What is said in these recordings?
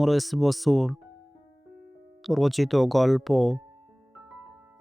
মরেশ বসুর রচিত গল্প,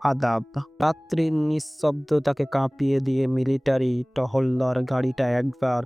আদাব। রাত্রির নিঃশব্দতাকে কাঁপিয়ে দিয়ে মিলিটারি টহলদার গাড়িটা একবার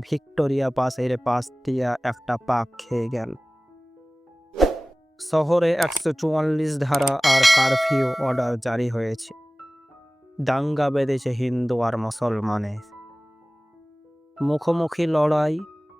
ভিক্টোরিয়া পাসের পাশ দিয়া একটা পাক খেয়ে গেল। শহরে একশো চুয়াল্লিশ ধারা আর কারফিউ অর্ডার জারি হয়েছে। দাঙ্গা বেঁধেছে হিন্দু আর মুসলমানের। মুখোমুখি লড়াই,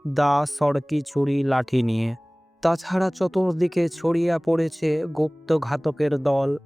দা সড়কি ছুরি লাঠি নিয়ে তাছাড়া চতুর্দিকে ছড়িয়ে পড়েছে গুপ্ত ঘাতকের দল।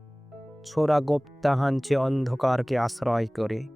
ছোড়া গোপ্তা হানছে অন্ধকারকে আশ্রয় করে।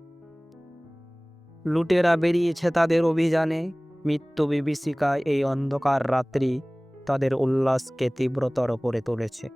লুটেরা বেরিয়েছে তাদের অভিযানে। মৃত্যু বিভীষিকায় এই অন্ধকার রাত্রি তাদের উল্লাসকে তীব্রতর করে তুলেছে।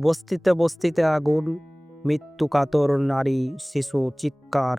বস্তিতে বস্তিতে আগুন, মৃত্যু কাতর নারী, শিশু, চিৎকার,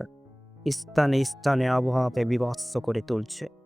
স্থানে স্থানে আবহাওয়াকে বিভৎস করে তুলছে।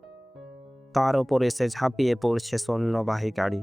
তার ওপরে এসে ঝাঁপিয়ে পড়ছে সৈন্যবাহী গাড়ি।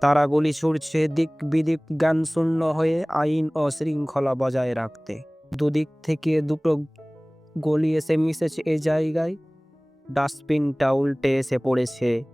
তারা গুলি ছুড়ছে দিক বিদিক জ্ঞান শূন্য হয়ে আইন ও শৃঙ্খলা বজায় রাখতে। দুদিক থেকে দুটো গলি এসে মিশেছে এ জায়গায়। ডাস্টবিনটা উল্টে এসে পড়েছে।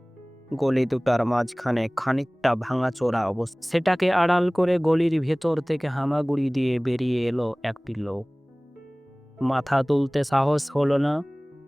গলি দুটার মাঝখানে খানিকটা ভাঙাচোরা অবস্থা। সেটাকে আড়াল করে গলির ভেতর থেকে হামাগুড়ি দিয়ে বেরিয়ে এলো একটি লোক। মাথা তুলতে সাহস হলো না।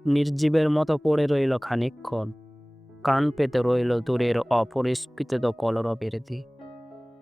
নির্জীবের মতো পড়ে রইল খানিকক্ষণ। কান পেতে রইল দূরের অপরিস্কৃত কলরবের দি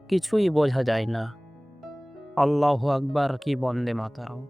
কিছুই বোঝা যায় না। আল্লাহ আকবার, কি বন্দে মাতাও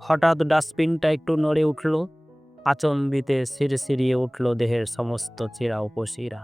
হঠাৎ ডাস্টবিনটা একটু নড়ে উঠল। আচম্বিতে সিরসিরিয়ে উঠল দেহের সমস্ত চিরা উপশিরা।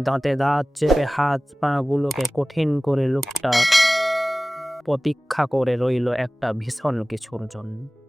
দাঁতে দাঁত চেপে হাত পাগুলোকে কঠিন করে লোকটা প্রতীক্ষা করে রইল একটা ভীষণ কিছুর জন্য।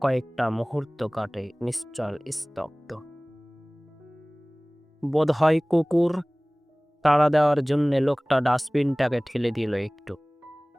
কয়েকটা মুহূর্ত কাটে নিশ্চল স্তব্ধ। বোধ হয় কুকুর তাড়া দেওয়ার জন্য লোকটা ডাস্টবিনটাকে ঠেলে দিল একটু।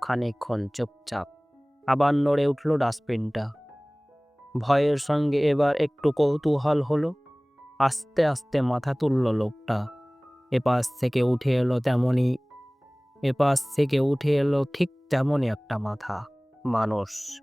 খানিকক্ষণ চুপচাপ আবার নড়ে উঠল ডাস্টবিনটা। ভয়ের সঙ্গে এবার একটু কৌতূহল হলো। আস্তে আস্তে মাথা তুলল লোকটা। এপাশ থেকে উঠে এলো তেমনই এপাশ থেকে উঠে এলো ঠিক তেমনই একটা মাথা। মানুষ।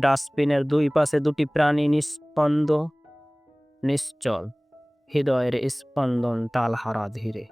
ডাস্টবিনের দুই পাশে দুটি প্রাণী নিস্পন্দ, নিশ্চল। হৃদয়ের স্পন্দন তালহারা ধীরে।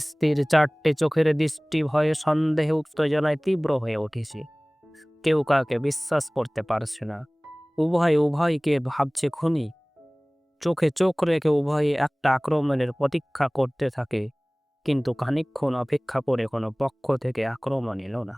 স্থির চারটে চোখের দৃষ্টি ভয়ে সন্দেহে উত্তেজনায় তীব্র হয়ে উঠেছে। কেউ কাকে বিশ্বাস করতে পারছে না। উভয় উভয়কে ভাবছে খুনি। চোখে চোখ রেখে উভয়ে একটা আক্রমণের প্রতীক্ষা করতে থাকে, কিন্তু খানিকক্ষণ অপেক্ষা করে কোনো পক্ষ থেকে আক্রমণ এলো না।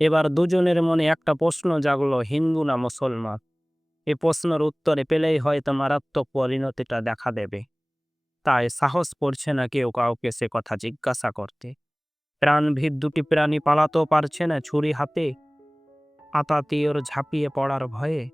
এবার দুজনের মনে একটা প্রশ্ন জাগলো, হিন্দু না মুসলমান? এ প্রশ্নের উত্তরে পেলেই হয়তো মারাত্মক পরিণতিটা দেখা দেবে। তাই সাহস করছে না কেউ কাউকে সে কথা জিজ্ঞাসা করতে। প্রাণভীর দুটি প্রাণী পালাতেও পারছে না ছুরি হাতে। আতাতীয়র ঝাঁপিয়ে পড়ার ভয়ে।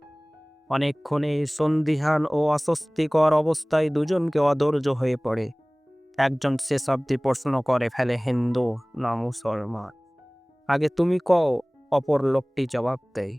অনেকক্ষণে সন্দিহান ও অস্বস্তিকর অবস্থায় দুজনকে অধৈর্য হয়ে পড়ে। একজন শেষ অব্দি প্রশ্ন করে ফেলে, হিন্দু না মুসলমান? আগে তুমি কও, অপর লোকটি জবাব দেয়।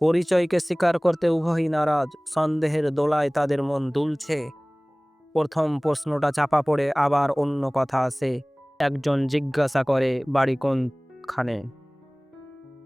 পরিচয়কে স্বীকার করতে উভয়ই নারাজ, সন্দেহের দোলায় তাদের মন দুলছে। প্রথম প্রশ্নটা চাপা পড়ে, আবার অন্য কথা আসে একজন জিজ্ঞাসা করে, বাড়ি কোনখানে?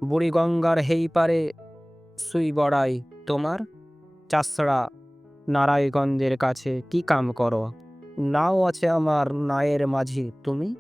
বুড়িগঙ্গার হেই পারে, সুই গড়াই তোমার? চাষড়া নারায়গঞ্জের কাছে, কি কাম করো? নাও আছে আমার, নায়ের মাঝি, তুমি?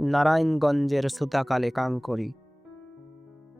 নারায়ণগঞ্জের সুতাকালে কাম করি।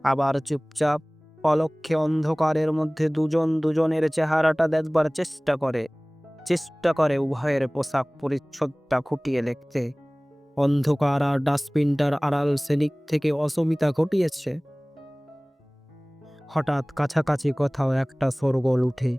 আবার চুপচাপ অলক্ষে অন্ধকারের মধ্যে দুজন দুজনের চেহারাটা দেখবার চেষ্টা করে। চেষ্টা করে উভয়ের পোশাক পরিচ্ছদটা খুঁটিয়ে দেখতে। অন্ধকার আর ডাস্টবিনটার আড়াল সেদিক থেকে অসমিতা ঘটিয়েছে। হঠাৎ কাছাকাছি কোথাও একটা সরগোল উঠে।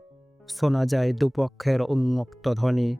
শোনা যায় দুপক্ষের উন্মুক্ত ধ্বনি।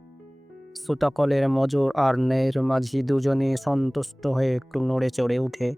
সুতাকলের মজুর আর ন্যায়ের মাঝি দুজনে সন্তুষ্ট হয়ে একটু নড়ে চড়ে উঠে।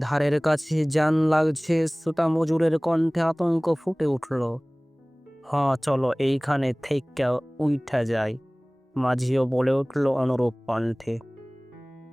ধারের কাছে যান লাগছে সুতা মজুরের কণ্ঠে আতঙ্ক ফুটে উঠল। হ, চলো এইখানে থেকে উইঠা যায় মাঝিও বলে উঠল অনুরূপ কণ্ঠে।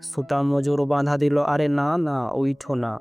সুতা মজুর বাধা দিল, আরে না না, উইঠো না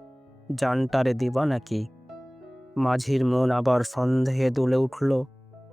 জানটারে দিবা নাকি? মাঝির মন আবার সন্দেহে দুলে উঠল।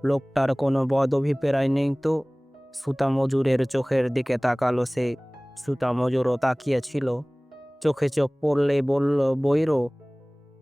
লোকটার কোনো বদ অভিপ্রায় নেই তো? সুতা মজুরের চোখের দিকে তাকালো সে। সুতা মজুরও তাকিয়েছিল। চোখে চোখ পড়লে বলল, বৈরো,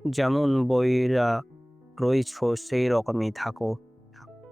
যেমন বইরা রইছ সেই রকমই থাকো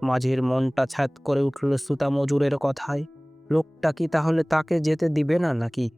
মাঝির মনটা ছ্যাদ করে উঠল সুতা মজুরের কথায়। লোকটা কি তাহলে তাকে যেতে দিবে না নাকি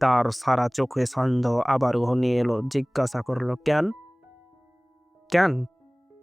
তার সারা চোখে সন্দেহ আবার ঘনিয়ে এলো, জিজ্ঞাসা করল, কেন? কেন?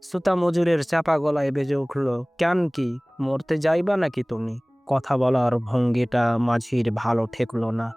সুতা মজুরের চাপা গলায় বেজে উঠল, কেন কি? মরতে যাইবা নাকি তুমি? কথা বলার ভঙ্গিটা মাঝির ভালো ঠেকলো না।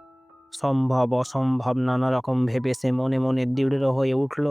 সম্ভব, অসম্ভব নানা রকম ভেবে সে মনে মনে দৃঢ় হয়ে উঠল,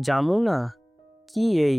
জামু না? কি এই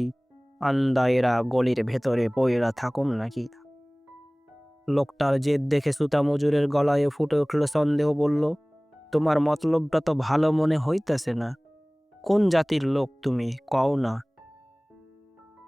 আন্দায়েরা গলির ভেতরে পয়রা থাকুন নাকি? লোকটার জেদ দেখে সুতা মজুরের গলায় ফুটে উঠল সন্দেহ, বলল, তোমার মতলবটা তো ভালো মনে হইতেছে না। কোন জাতির লোক তুমি? কও না।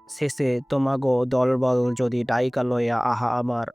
শেষে তোমাগো দলবল যদি ডাইকা লইয়া আহা আমার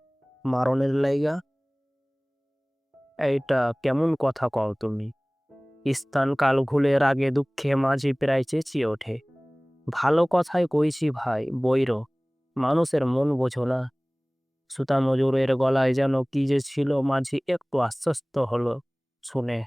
মারণের লাইগা? এইটা কেমন কথা কও তুমি? স্থান কাল ঘুলের আগে দুঃখে মাঝি প্রায় চেঁচিয়ে ওঠে। ভালো কথাই কইছি ভাই, বৈর, মানুষের মন বোঝো না। সুতা মজুরের গলায় যেন কি যে ছিল মাঝি একটু আশ্বস্ত হলো, শুনে।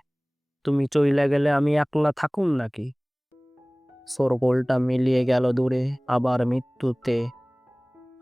তুমি চইলা গেলে আমি একলা থাকুম নাকি? সরগোলটা মিলিয়ে গেল দূরে, আবার মৃত্যুতে।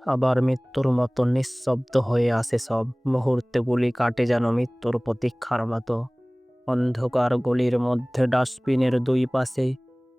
আবার মৃত্যুর মতো নিঃশব্দ হয়ে আসে সব। মুহূর্তে গুলি কাটে যেন মৃত্যুর প্রতীক্ষার মতো। অন্ধকার গলির মধ্যে ডাস্টবিনের দুই পাশে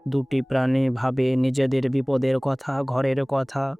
দুটি প্রাণী ভাবে নিজেদের বিপদের কথা, ঘরের কথা,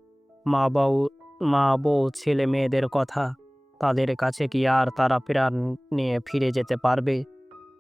মা বাউ, মা বউ, ছেলে মেয়েদের কথা। তাদের কাছে কি আর তারা প্রাণ নিয়ে ফিরে যেতে পারবে?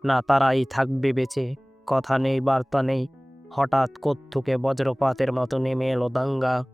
না তারাই থাকবে বেঁচে। কথা নেই, বার্তা নেই। হঠাৎ কোত্থুকে বজ্রপাতের মতো নেমে এলো দাঙ্গা।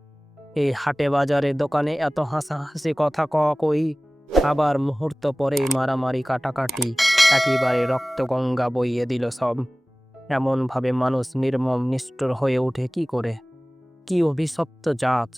এই হাটে বাজারে দোকানে এত হাসাহাসি কথা কই? আবার মুহূর্ত পরেই মারামারি কাটাকাটি, একেবারে রক্তগঙ্গা বইয়ে দিল সব। এমনভাবে মানুষ নির্মম নিষ্ঠুর হয়ে ওঠে কি করে? কি অভিশপ্ত জাত?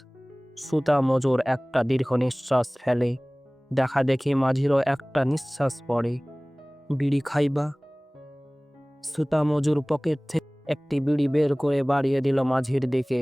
সুতা মজুর একটা দীর্ঘ নিঃশ্বাস ফেলে। দেখা দেখি মাঝিরও একটা নিঃশ্বাস পড়ে। বিড়ি খাইবা? সুতা মজুর পকেট থেকে একটি বিড়ি বের করে বাড়িয়ে দিল মাঝির দিকে।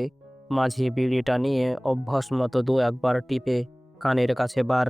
মাঝি বিড়িটা নিয়ে অভ্যাস মতো দু একবার টিপে কানের কাছে বার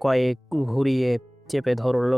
কয়েক ঘুরিয়ে চেপে ধরল।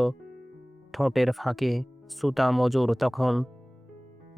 ঠোঁটের ফাঁকে সুতা মজুর তখন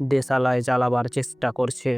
দেশালায় জ্বালাবার চেষ্টা করছে।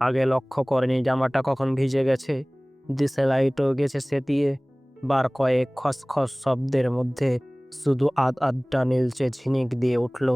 আগে লক্ষ্য করেনি জামাটা কখন ভিজে গেছে। দেশালাইটও গেছে সেতিয়ে বার কয়েক খসখস শব্দের মধ্যে শুধু আধ আধটা নীলচে ঝিনিক দিয়ে উঠল।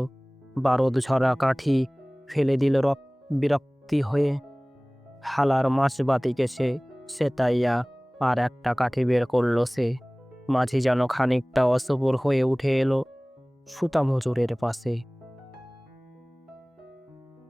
বারদ ঝরা কাঠি ফেলে দিল রক বিরক্তি হয়ে। হালার মাছ বাতিকে সে সেতাইয়া আর একটা কাঠি বের করল সে। মাঝি যেন খানিকটা অসবর হয়ে উঠে এলো সুতা মজুরের পাশে।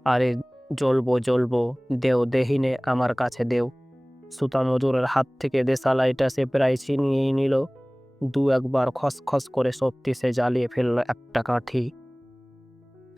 আরে, জ্বলবো জ্বলবো, দেও দেহিনে আমার কাছে দেও। সুতা মজুরের হাত থেকে দেশালাইটা সে প্রায় ছিনিয়েই নিল। দু একবার খসখস করে সত্যি সে জ্বালিয়ে ফেলল একটা কাঠি।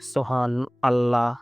সোহান, আল্লাহ,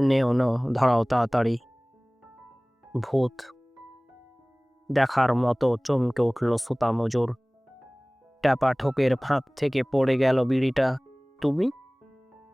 নেও নো ধরাও তাড়াতাড়ি। ভূত, দেখার মতো চমকে উঠল সুতা মজুর। ট্যাপা ঠোকের ফাঁক থেকে পড়ে গেল বিড়িটা। তুমি?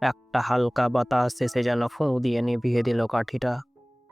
একটা হালকা বাতাস এসে যেন ফোঁ দিয়ে নিভিয়ে দিল কাঠিটা।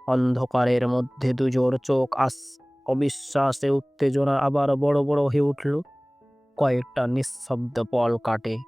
অন্ধকারের মধ্যে দুজোর চোখ আস, অবিশ্বাসে উত্তেজনা আবার বড় বড় হয়ে উঠল। কয়েকটা নিঃশব্দ পল কাটে।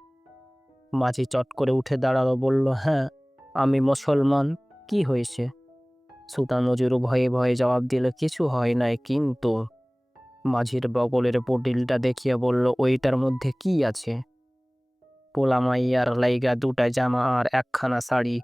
মাঝি চট করে উঠে দাঁড়াল, বলল হ্যাঁ আমি মুসলমান, কি হয়েছে? সুতা নজুর ভয়ে ভয়ে জবাব দিল, কিছু হয় নাই কিন্তু। মাঝির বগলের পটিলটা দেখিয়ে বলল, ওইটার মধ্যে কি আছে? পোলামাইয়ার লাইগা দুটা জামা আর একখানা শাড়ি।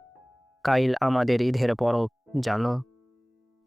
কাইল আমাদের ঈদের পরব, জানো?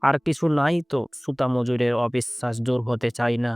আর কিছু নাই তো সুতা মজুরের অবিশ্বাস দূর হতে চাই না।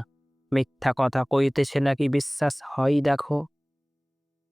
মিথ্যা কথা কইতেছে নাকি, বিশ্বাস হয়, দেখো।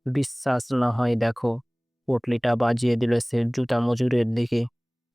বিশ্বাস না হয়, দেখো। পটলিটা বাজিয়ে দিল সে জুতা মজুরের দিকে।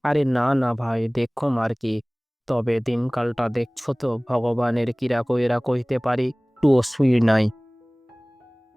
আরে না না ভাই, দেখো আর কি তবে দিনকালটা দেখছ তো, ভগবানের কিরা কইরা কইতে পারি টু সুই নাই।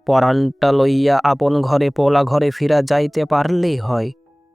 পরাণটা লইয়া আপন ঘরে পোলা ঘরে ফিরা যাইতে পারলেই হয়।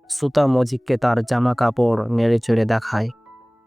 সুতা মজিককে তার জামা কাপড় নেড়ে চড়ে দেখায়।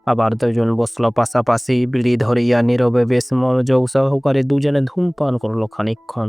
আবার দুজন বসল পাশাপাশি, বিড়ি ধরিয়া নীরবে বেশ মনোযোগ সহকারে দুজনে ধূমপান করল খানিকক্ষণ।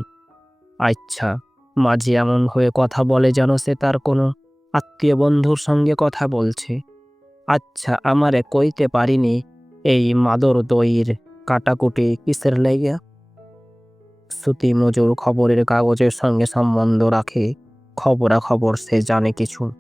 আচ্ছা মাঝি এমন হয়ে কথা বলে যেন সে তার কোনো আত্মীয় বন্ধুর সঙ্গে কথা বলছে। আচ্ছা আমারে কইতে পারিনি এই মাদর দইয়ের কাটাকুটি কিসের লেগে? শ্রুতি মজুর খবরের কাগজের সঙ্গে সম্বন্ধ রাখে, খবরাখবর সে জানে কিছু।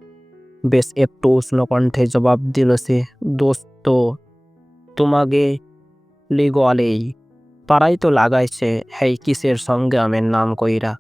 বেশ একটু উষ্ণ কণ্ঠে জবাব দিল সে, দোস্ত, তোমাকে লিগলেই পাড়াই তো লাগাইছে, হেই কিসের সঙ্গে আমের নাম কইরা?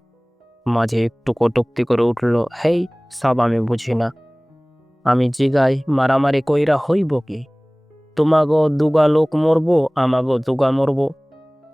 মাঝে একটু কটুক্তি করে উঠল, হেই, সব আমি বুঝি না। আমি জিগাই, মারামারি কইরা হইব কি? তোমাগো দুগা লোক মরবো, আমাগো দুগা মরবো,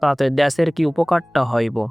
তাতে দেশের কি উপকারটা হইব?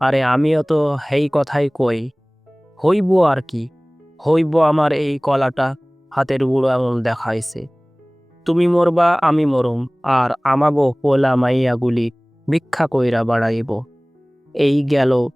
আরে, আমিও তো হেই কথাই কই, হইব আর কি, হইব আমার এই কলাটা হাতের বুড়ো আঙুল দেখাইছে। তুমি মরবা, আমি মরুম, আর আমাগো পোলা মাইয়াগুলি ভিক্ষা কইরা বাড়াইব। এই গেল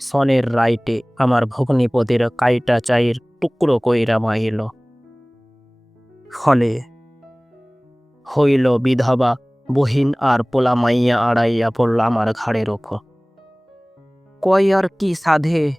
সনের রাইটে আমার ভগ্নিপতির কাইটা চাইর টুকরো কইরা মাইল ফলে হইল বিধবা বহিন আর পোলা মাইয়া আড়াইয়া পড়ল আমার ঘাড়ের ওপর কয় আর কি সাধে?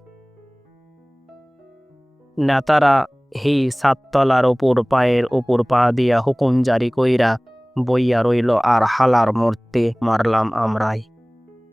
নেতারা হেই সাততলার ওপর পায়ের ওপর পা দিয়া হুকুম জারি কইরা বইয়া রইল আর হালার মরতে মারলাম আমরাই।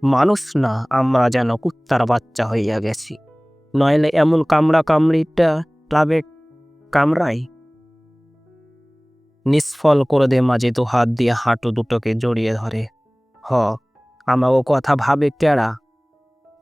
মানুষ না, আমরা যেন কুত্তার বাচ্চা হইয়া গেছি। নইলে এমন কামড়া কামড়িটা ক্লাবে কামড়াই নিষ্ফল করে দে মাঝে তো হাত দিয়ে হাঁটু দুটোকে জড়িয়ে ধরে। হ আমাকে কথা ভাবে কেড়া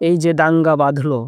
এই যে দাঙ্গা বাঁধলো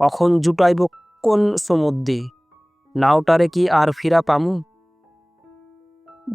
অখন জুটাইব কোন সমুদ্রে? নাওটারে কি আর ফিরা পামু?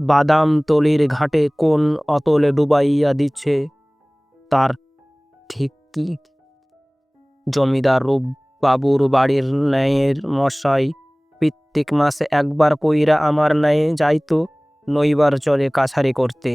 বাদাম তলির ঘাটে কোন অতলে ডুবাইয়া দিচ্ছে তার ঠিক কি? জমিদার বাবুর বাড়ির ন্যায়ের মশাই প্রত্যেক মাসে একবার কইরা আমার ন্যায়ে যাইতো, নইবার চলে কাছারি করতে।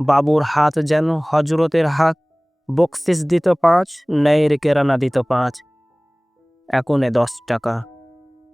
বাবুর হাত যেন হজরতের হাত, বকশিস দিত পাঁচ, ন্যায়ের কেরানা দিত পাঁচ। এখনে দশ টাকা,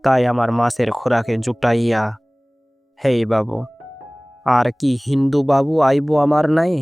তাই আমার মাসের খোরাকে জুটাইয়া, হেই বাবু, আর কি হিন্দু বাবু আইব আমার নাই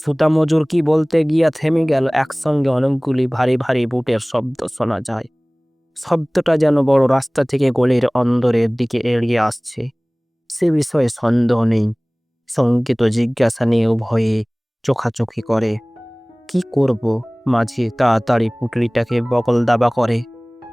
সুতা মজুর কি বলতে গিয়া থেমে গেল, একসঙ্গে অনেকগুলি ভারী ভারী বুটের শব্দ শোনা যায়। শব্দটা যেন বড় রাস্তা থেকে গলির অন্দরের দিকে এড়িয়ে আসছে। সে বিষয়ে সন্দেহ নেই। সংগীত জিজ্ঞাসা নিয়ে ভয়ে চোখাচোখি করে। কি করব মাঝি? তাড়াতাড়ি পুটলিটাকে বকল দাবা করে।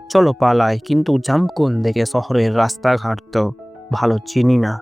চলো পালায় কিন্তু জামকুন দেখে শহরের রাস্তাঘাট তো ভালো চিনি না।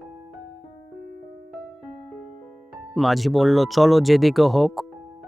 মাঝি বলল, চলো যেদিকে হোক।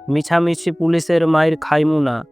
মিছামিছি পুলিশের মায়ের খাইমু না।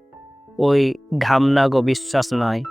ওই ঘামনাগো বিশ্বাস নাই।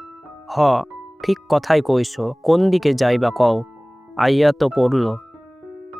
হ, ঠিক কথাই কইস কোন দিকে যাইবা কও? আইয়া তো পড়ল।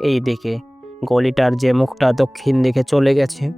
এই দিকে গলিটার যে মুখটা দক্ষিণ দিকে চলে গেছে,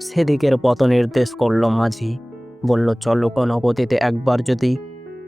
সেদিকের পথ নির্দেশ করল মাঝি। বলল, চলো কোনো গতিতে একবার যদি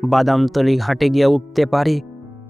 বাদামতলি ঘাটে গিয়ে উঠতে পারি,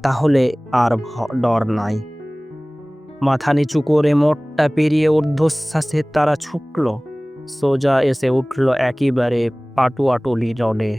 তাহলে আর ডর নাই। মাথা নিচু করে মোটটা পেরিয়ে ঊর্ধ্বশ্বাসে তারা ছুটল। সোজা এসে উঠল একেবারে পাটুয়াটুলি রডে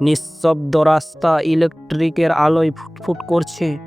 নিঃশব্দ রাস্তা ইলেকট্রিকের আলোয় ফুটফুট করছে।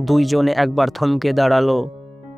দুইজনে একবার থমকে দাঁড়াল।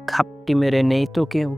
খাপটি মেরে নেই তো কেউ।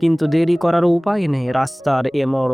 কিন্তু দেরি করার উপায় নেই রাস্তার এমর।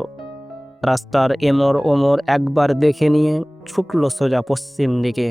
রাস্তার এমর ওমর একবার দেখে নিয়ে ছুটল সোজা পশ্চিম দিকে।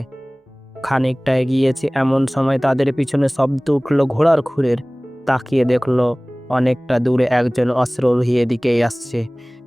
খানিকটা এগিয়েছে। এমন সময় তাদের পিছনে শব্দ উঠল ঘোড়ার খুরের তাকিয়ে দেখল অনেকটা দূরে একজন অশ্রোহী এদিকেই আসছে।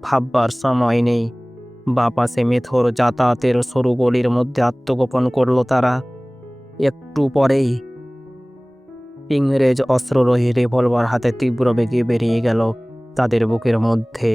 ভাববার সময় নেই। বা পাশে মেথর যাতায়াতের সরু গলির মধ্যে আত্মগোপন করল তারা। একটু পরেই ইংরেজ অস্ত্ররোহী রিভলভার হাতে তীব্র বেগে বেরিয়ে গেল তাদের বুকের মধ্যে।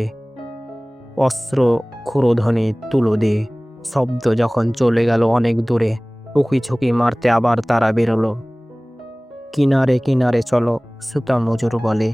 অস্ত্র ক্ষুরোধ্বনি তুলো দিয়ে শব্দ যখন চলে গেল অনেক দূরে উকি ঝুঁকি মারতে আবার তারা বেরোলো। কিনারে কিনারে চলো, সুতা মজুর বলে।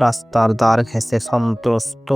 রাস্তার দ্বার ঘেঁষে সন্ত্রস্ত।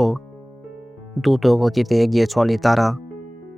দ্রুত গতিতে এগিয়ে চলে তারা।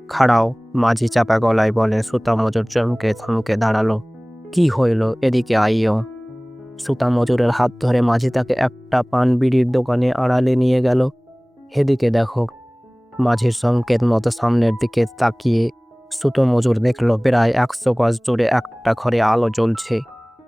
খাড়াও, মাঝি চাপা গলায় বলে, সুতা মজুর চমকে থমকে দাঁড়াল। কি হইল এদিকে আইও? সুতা মজুরের হাত ধরে মাঝি তাকে একটা পান বিড়ির দোকানে আড়ালে নিয়ে গেল। এদিকে দেখো, মাঝির সংকেত মতো সামনের দিকে তাকিয়ে সুতো মজুর দেখল, প্রায় একশো গজ জুড়ে একটা ঘরে আলো জ্বলছে।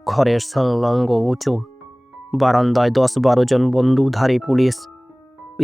ঘরের সংলগ্ন উঁচু বারান্দায় দশ বারো জন বন্দুকধারী পুলিশ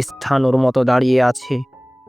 স্থানুর মতো দাঁড়িয়ে আছে।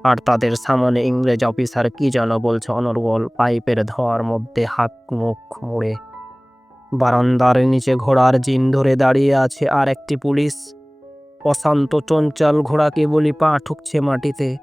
আর তাদের সামনে ইংরেজ অফিসার কি যেন বলছে, অনর্গল পাইপের ধোয়ার মধ্যে হাত মুখ মুড়ে। বারান্দার নিচে ঘোড়ার জিন ধরে দাঁড়িয়ে আছে আর একটি পুলিশ। অশান্ত চঞ্চল ঘোড়াকে বলি পা ঠুকছে মাটিতে।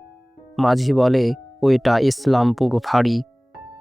মাঝি বলে ওইটা ইসলামপুর ফাঁড়ি।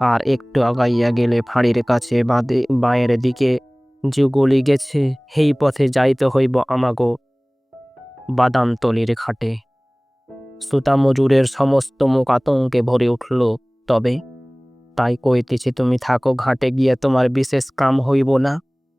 আর একটু আগাইয়া গেলে ফাঁড়ির কাছে বাদে বাঁয়ের দিকে যে গলি গেছে, সেই পথে যাইতে হইব আমাগো বাদামতলির ঘাটে। সুতা মজুরের সমস্ত মুখ আতঙ্কে ভরে উঠল, তবে তাই কইতেছি তুমি থাকো ঘাটে গিয়ে তোমার বিশেষ কাম হইব না?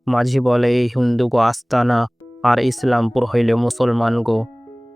মাঝি বলে, এই হিন্দু গো, আস্তানা আর ইসলামপুর হইলে মুসলমান গো।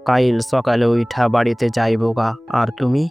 কাইল সকালে উঠা বাড়িতে যাইব গা, আর তুমি?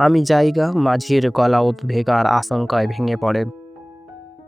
আমি যাইগা মাঝির গলা উদ্বেগ আর আশঙ্কায় ভেঙে পড়ে।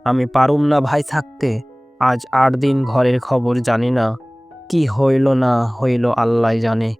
আমি পারুম না ভাই থাকতে, আজ আট দিন ঘরের খবর জানি না। কি হইল না হইল আল্লাহ জানে।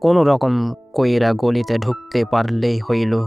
কোনো রকম কইরা গলিতে ঢুকতে পারলেই হইল।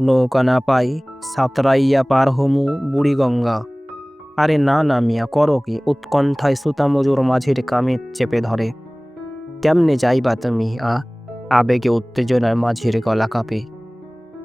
নৌকা না পাই, সাঁতরাইয়া পার হমু বুড়িগঙ্গা আরে না না মিয়া করো কি? উৎকণ্ঠায় সুতামজুর মাঝির কামে চেপে ধরে। কেমনে যাইবা তুমি, আ? আবেগে উত্তেজনায় মাঝির গলা কাঁপে।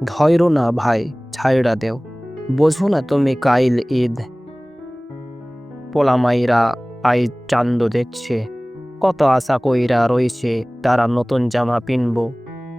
ধৈর্য না ভাই ছাইড়া দেও। বোঝো না তুমি কাইল ঈদ। পোলামাইরা আই চান্দ দেখছে, কত আশা কইরা রয়েছে তারা নতুন জামা পিনব,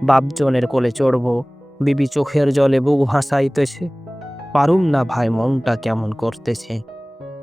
বাপজনের কোলে চড়বো, বিবি চোখের জলে বুক ভাসাইতেছে। পারুম না ভাই মনটা কেমন করতেছে।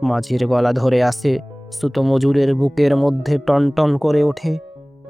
মাঝির গলা ধরে আসে, সুতো মজুরের বুকের মধ্যে টনটন করে ওঠে।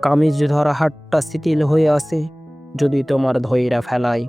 কামিজ ধরা হাটটা শিথিল হয়ে আসে, যদি তোমার ধৈরা ফেলাই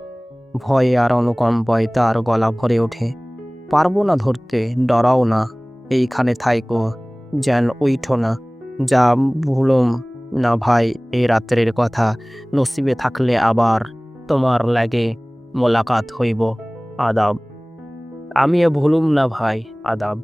ভয়ে আর অনুকম্পায় তার গলা ভরে ওঠে। পারব না ধরতে, ডরাও না, এইখানে থাইকো, যেন উইঠো না। যা ভুলুম না ভাই এই রাত্রের কথা, নসিবে থাকলে আবার তোমার লাগে মোলাকাত হইব, আদাব। আমিও ভুলুম না ভাই, আদাব।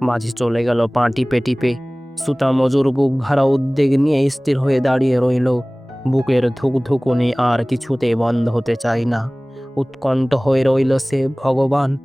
মাঝি চলে গেল পা টিপে সুতা মজুর বুক ভাড়া উদ্বেগ নিয়ে স্থির হয়ে দাঁড়িয়ে রইল। বুকের ধুক ধুকুনি আর কিছুতে বন্ধ হতে চায় না। উৎকণ্ঠ হয়ে রইল সে ভগবান।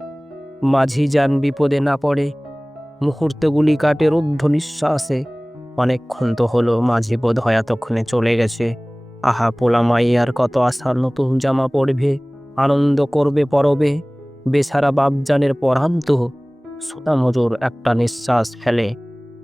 মাঝি যান বিপদে না পড়ে। মুহূর্তগুলি কাটে রুদ্ধ নিঃশ্বাসে। অনেকক্ষণ তো হলো, মাঝি বোধ হয় এতক্ষণে চলে গেছে। আহা পোলা মাইয়ার কত আশার নতুন জামা পড়বে আনন্দ করবে পরবে। বেচারা বাপজানের পরান্ত মজুর একটা নিঃশ্বাস ফেলে।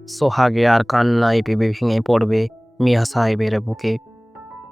সোহাগে আর কান্নায় পেবে ভেঙে পড়বে মিয়া সাহেবের বুকে।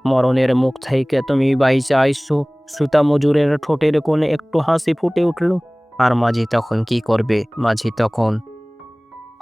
মরণের মুখ থেকে তুমি বাইচে আইসো সুতা মজুরের ঠোঁটের কোণে একটু হাসি ফুটে উঠল। আর মাঝি তখন কি করবে? মাঝি তখন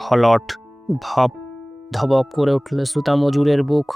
হলট ধপ ধবপ করে উঠল সুতা মজুরের বুক।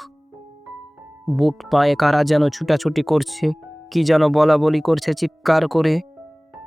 বুট পায়ে কারা যেন ছুটাছুটি করছে, কি যেন বলা বলি করছে চিৎকার করে।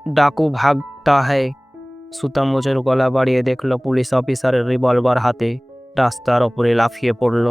ডাকু ভাগটা হ্যায় সুতা মজুর গলা বাড়িয়ে দেখল পুলিশ অফিসারের রিভলভার হাতে রাস্তার ওপরে লাফিয়ে পড়ল।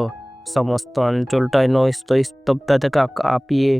সমস্ত অঞ্চলটায় স্তব্ধতা থেকে কাঁপিয়ে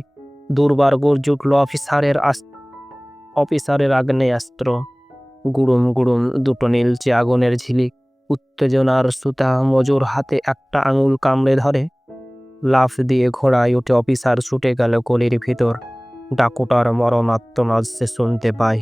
দুর্বার গর্জ উঠল অফিসারের অফিসারের আগ্নেয়াস্ত্র। গুড়ুম গুড়ুম দুটো নীলচে আগুনের ঝিলিক। উত্তেজনার সুতা মজুর হাতে একটা আঙুল কামড়ে ধরে। লাফ দিয়ে ঘোড়ায় উঠে অফিসার ছুটে গেল গলির ভিতর। ডাকুটার মরণাত্মনাদ সে শুনতে পায়।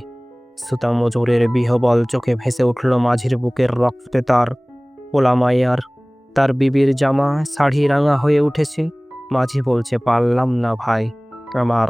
সুতা মজুরের বিহবল চোখে ভেসে উঠল মাঝির বুকের রক্তে তার পোলামাইয়ার তার বিবির জামা, শাড়ি রাঙা হয়ে উঠেছে। মাঝি বলছে, পারলাম না ভাই। আমার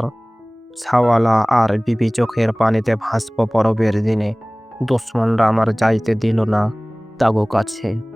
ছাওয়ালা আর বিবি চোখের পানিতে ভাসব পরবের দিনে, দুশ্মনরা আমার যাইতে দিল না, তাগো কাছে।